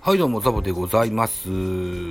はいどうもザボでございます。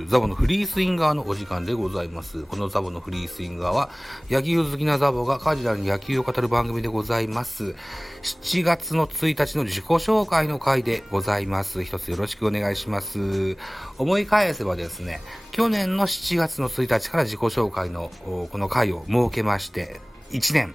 ザボのフリースインガーのお時間でございます。このザボのフリースインガーは野球好きなザボがカジュアルに野球を語る番組でございます。7月の1日の自己紹介の回でございます。一つよろしくお願いします。思い返せばですね去年の7月の1日から自己紹介のこの回を設けまして1年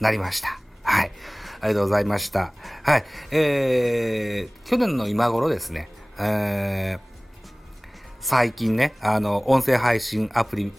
なりました。はい。ありがとうございました。はい。えー、去年の今頃ですね、えー、最近ね、あの、音声配信アプリ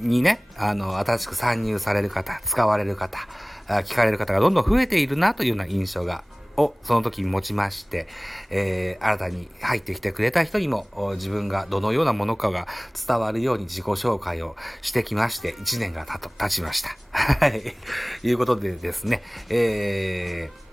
にね、あの、新しく参入される方、使われる方、聞かれる方がどんどん増えているなというような印象がをその時に持ちまして、えー、新たに入ってきてくれた人にも自分がどのようなものかが伝わるように自己紹介をしてきまして1年が経ちました。はい。いうことでですね、えー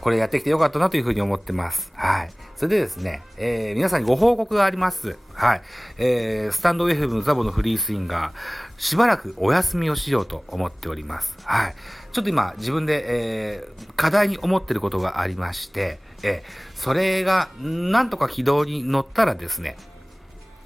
これやってきてよかったなというふうに思ってます。はい。それでですね、えー、皆さんにご報告があります。はい。えー、スタンド FM のザボのフリースインガー、しばらくお休みをしようと思っております。はい。ちょっと今、自分で、えー、課題に思ってることがありまして、えー、それが、なんとか軌道に乗ったらですね、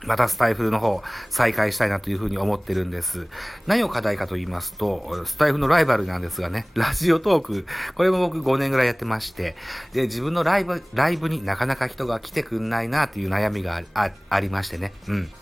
またスタイフの方再開したいなというふうに思ってるんです。何を課題かと言いますと、スタイフのライバルなんですがね、ラジオトーク、これも僕5年ぐらいやってまして、で、自分のライブ、ライブになかなか人が来てくんないなという悩みがありましてね。うん。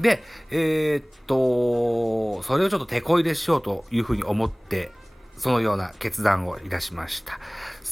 で、えー、っと、それをちょっと手こ入れしようというふうに思って、そのような決断をいたしました。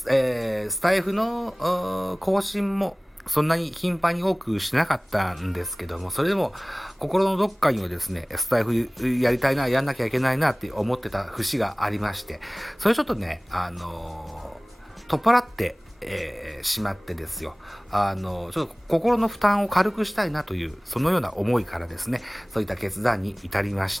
えー、スタイフの更新もそんなに頻繁に多くしなかったんですけども、それでも心のどっかにはですね、スタイフやりたいな、やんなきゃいけないなって思ってた節がありまして、それちょっとね、あのー、取っ払って、えー、しまってですよ。あの、ちょっと心の負担を軽くしたいなという、そのような思いからですね、そういった決断に至りまし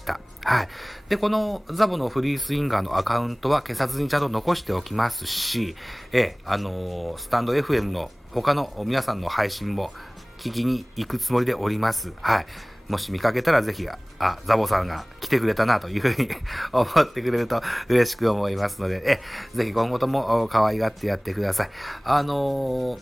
た。はい。で、このザボのフリースインガーのアカウントは消さずにちゃんと残しておきますし、えー、あの、スタンド FM の他の皆さんの配信も聞きに行くつもりでおります。はい。もし見かけたらぜひ、あ、ザボさんが来てくれたなというふうに 思ってくれると嬉しく思いますので、え、ぜひ今後とも可愛がってやってください。あのー、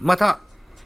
また、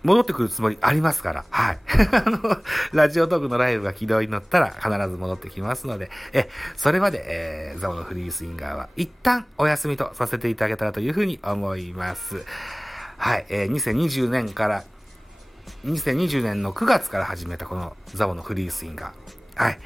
戻ってくるつもりありますから、はい。あの、ラジオトークのライブが軌道に乗ったら必ず戻ってきますので、え、それまで、えー、ザボのフリースインガーは一旦お休みとさせていただけたらというふうに思います。はい、えー、2020年から2020年の9月から始めたこのザボのフリースイング。はい。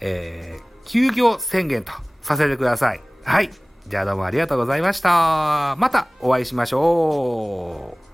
えー、休業宣言とさせてください。はい。じゃあどうもありがとうございました。またお会いしましょう。